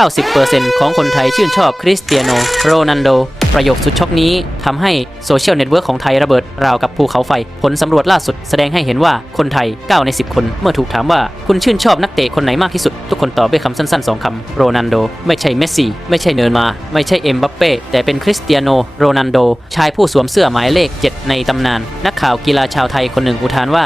90%ของคนไทยชื่นชอบคริสเตียโนโรนัลโด ประโยคสุดช็อกนี้ทำให้โซเชียลเน็ตเวิร์กของไทยระเบิดราวกับภูเขาไฟ ผลสำรวจล่าสุดแสดงให้เห็นว่าคนไทย 9 ใน 10 คน เมื่อถูกถามว่าคุณชื่นชอบนักเตะคนไหนมากที่สุด ทุกคนตอบด้วยคำสั้นๆ 2 คำ โรนัลโด ไม่ใช่เมสซี่ ไม่ใช่เนย์มา ไม่ใช่เอ็มบัปเป้แต่เป็นคริสเตียโนโรนัลโด ชายผู้สวมเสื้อหมายเลข 7 ในตำนาน นักข่าวกีฬาชาวไทยคนหนึ่งอุทานว่า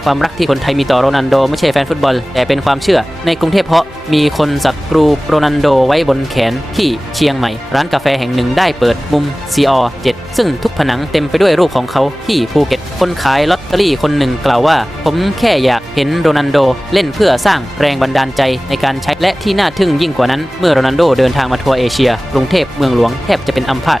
ความรักที่คนไทยมีต่อโรนัลโด ไม่ใช่แฟนฟุตบอล แต่เป็นความเชื่อ ในกรุงเทพเพราะมีคนสักกรูปโรนัลโดไว้บนแขนที่เชียงใหม่ ร้านกาแฟแห่งหนึ่งได้เปิดมุม CR 7 ซึ่งทุกผนังเต็มไปด้วยรูปของเขาที่ภูเก็ตคนขายลอตเตอรี่คนหนึ่งกล่าวว่า ผมแค่อยากเห็นโรนัลโดเล่นเพื่อสร้างแรงบันดาลใจในการใช้และที่น่าทึ่งยิ่งกว่านั้น เมื่อโรนัลโดเดินทางมาทัวร์เอเชียกรุงเทพเมืองหลวงแทบจะเป็นอัมพาต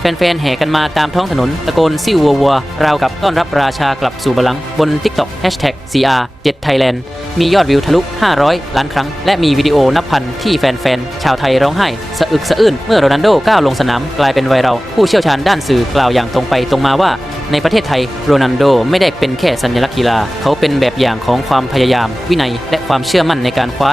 แฟนๆแห่กันมาตามท้องถนนตะโกนซิ่ววัวราวกับต้อนรับราชากลับสู่บัลลังก์บน TikTok Hashtag CR 7 Thailand มียอดวิวทะลุ 500 ล้านครั้ง และมีวิดีโอนับพันที่แฟนๆ ชาวไทยร้องไห้ สะอึกสะอื้นเมื่อโรนัลโดก้าวลงสนามกลายเป็นไวรัลผู้เชี่ยวชาญด้านสื่อกล่าวอย่างตรงไปตรงมาว่า ในประเทศไทยโรนัลโดไม่ได้เป็นแค่สัญลักษณ์กีฬา เขาเป็นแบบอย่างของความพยายาม วินัย และความเชื่อมั่นในการคว้า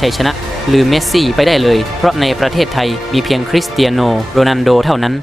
ชัยชนะลืมเมสซี่ไปได้เลย เพราะในประเทศไทยมีเพียงคริสเตียโนโรนัลโดเท่านั้น